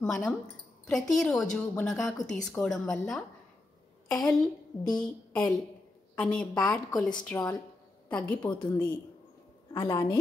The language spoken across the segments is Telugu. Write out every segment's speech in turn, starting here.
మనం ప్రతిరోజు మునగాకు తీసుకోవడం వల్ల ఎల్డిఎల్ అనే బ్యాడ్ కొలెస్ట్రాల్ తగ్గిపోతుంది. అలానే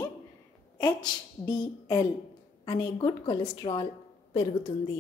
హెచ్డిఎల్ అనే గుడ్ కొలెస్ట్రాల్ పెరుగుతుంది.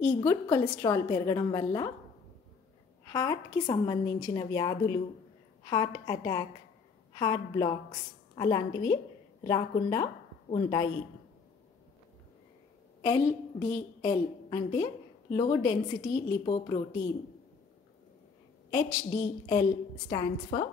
ఈ గుడ్ కొలెస్ట్రాల్ పెరగడం వల్ల హార్ట్కి సంబంధించిన వ్యాధులు హార్ట్ అటాక్ హార్ట్ బ్లాక్స్ అలాంటివి రాకుండా ఉంటాయి. ఎల్డిఎల్ అంటే low density lipoprotein. HDL stands for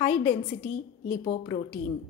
high density lipoprotein.